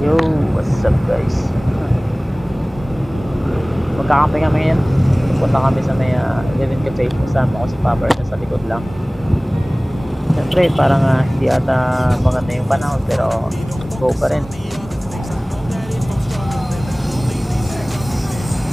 Yo, what's up guys? Magkakampi kami ngayon. Punta kami sa may uh, 11 Cafe. Kasama ko si Papa nasa likod lang. Siyempre, parang uh, hindi ata maganda yung panahon pero go pa rin.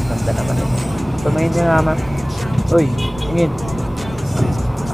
Ganda naman ito. Tumingin niya naman. Uy, tingin.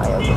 Ayaw ko.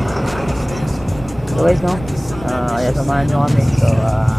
So guys, no? Uh, ayaw samahan nyo kami. So, uh,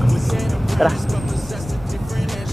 tara.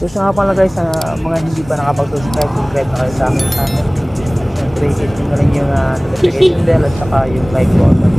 So siya nga pala guys sa mga hindi pa nakapag-subscribe, subscribe na kayo sa akin channel. Siyempre, hit nyo rin yung uh, notification bell at saka yung like button.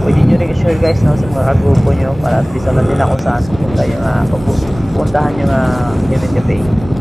Pwede nyo rin i-share guys no, sa mga grupo nyo para at least alam nila kung saan pupunta yung uh, pupuntahan yung uh, Kevin Cafe. Unsa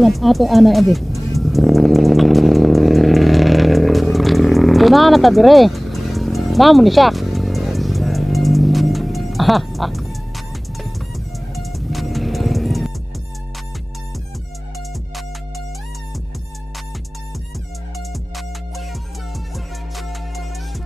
man ato ana edi. Tuna na ta dire. Namo ni siya.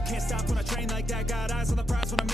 Can't stop when I train like that. Got eyes on the prize when I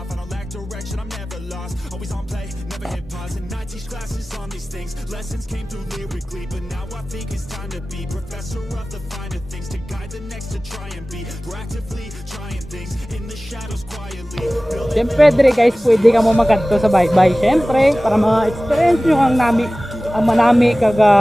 off. I don't lack direction, I'm never lost. Always on play, never hit pause. And I teach classes on these things. Lessons came through lyrically. But now I think it's time to be professor of the finer things. To guide the next to try and be. Proactively trying things in the shadows quietly. Siyempre dire guys, pwede ka mo magkanto sa bye-bye. Siyempre, para ma-experience nyo ang nami, ang manami kaga,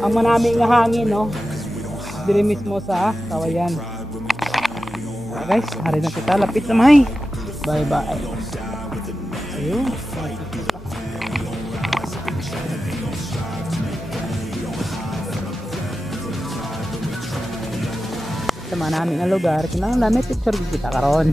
ang manami nga hangin, no? Dire mismo sa kawayan. Ah, guys, hari na kita. Lapit na may. Bye-bye. Ayun. Sa mga lugar, kailangan namin picture kita karon.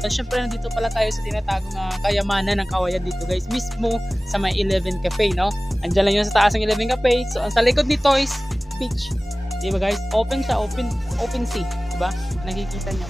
At syempre nandito pala tayo sa tinatagong uh, kayamanan ng kawayan dito guys. Mismo sa may 11 Cafe no. Andiyan lang yun sa taas ng 11 Cafe. So ang sa likod nito is beach. Di ba guys? Open siya, open open sea, di ba? Nakikita niyo.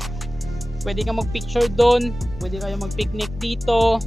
Pwede kang mag-picture doon, pwede kayo mag-picnic dito.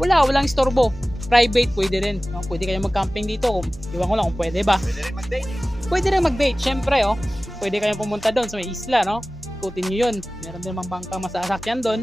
Wala, walang istorbo. Private pwede rin, no? Pwede kayo mag-camping dito. Iwan ko lang kung pwede ba. Pwede rin mag-date. Pwede rin mag-date, syempre oh. Pwede kayong pumunta doon sa may isla, no? Ikutin nyo yun. Meron din namang bangka masasakyan doon.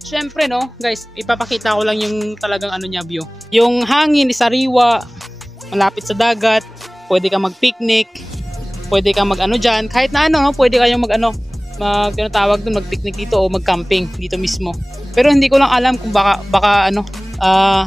Syempre, no, guys, ipapakita ko lang yung talagang ano niya view. Yung hangin is sariwa, malapit sa dagat, pwede ka mag-picnic, pwede ka mag-ano dyan, kahit na ano, no, pwede kayong mag-ano, mag, ano tawag doon, mag-picnic dito o mag-camping dito mismo. Pero hindi ko lang alam kung baka, baka ano, ah,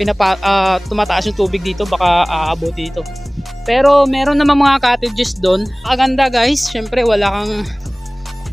pinapa, ah, tumataas yung tubig dito, baka aabot dito. Pero meron naman mga cottages doon. Kaganda guys, syempre wala kang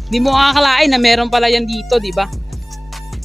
hindi mo akakalain na meron pala yan dito, di ba?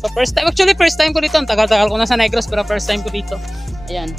So first time, actually first time ko dito. Ang tagal-tagal ko na sa Negros pero first time ko dito. Ayan.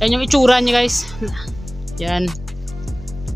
Ayan yung itsura niya guys. Yan.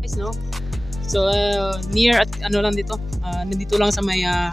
Guys, no? So uh, near at ano lang dito. Uh, nandito lang sa may uh,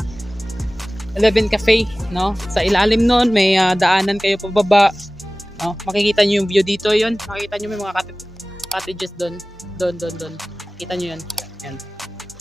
11 Cafe, no? Sa ilalim nun may uh, daanan kayo pababa. No? Makikita niyo yung view dito 'yon. Makikita niyo may mga cottage- cottages doon. Doon, doon, doon. Kita niyo 'yan. Yan.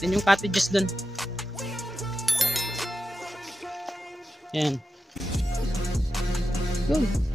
Yan yung cottages doon. Yan. Yun.